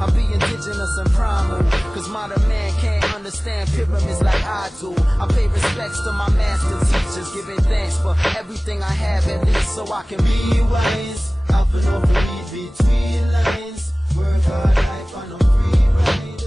I be indigenous and primal. Cause modern man can't understand pyramids like I do. I pay respects to my master teachers, giving thanks for everything I have, at least so I can be wise. Alpha read between lines. Work hard life on a free ride.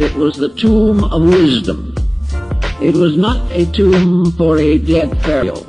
It was the tomb of wisdom. It was not a tomb for a dead pharaoh.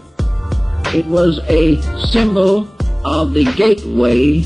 It was a symbol of the gateway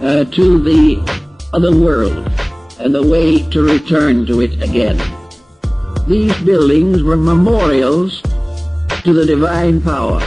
uh, to the other world and the way to return to it again. These buildings were memorials to the divine power.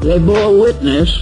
They bore witness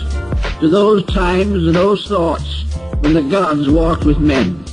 to those times and those thoughts when the gods walked with men.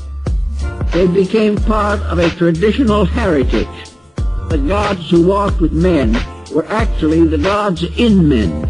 They became part of a traditional heritage. The gods who walked with men were actually the gods in men.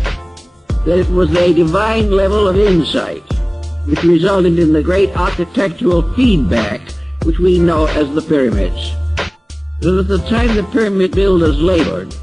That it was a divine level of insight which resulted in the great architectural feedback which we know as the pyramids. That at the time the pyramid builders labored,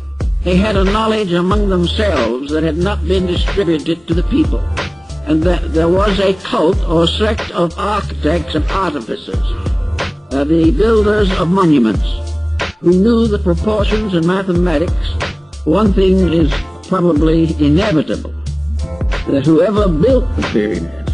they had a knowledge among themselves that had not been distributed to the people, and that there was a cult or sect of architects and artificers, uh, the builders of monuments, who knew the proportions and mathematics. One thing is probably inevitable, that whoever built the pyramids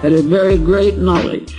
had a very great knowledge,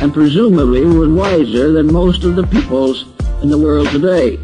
and presumably was wiser than most of the peoples in the world today.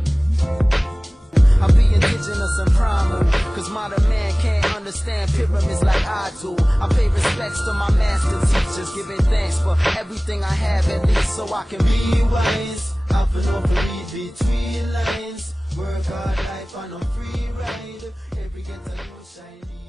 I be indigenous and primal. Cause modern man can't understand pyramids like I do. I pay respects to my master teachers, giving thanks for everything I have, at least so I can be wise. Read between lines. Work hard life on a free ride. Every get a new shiny.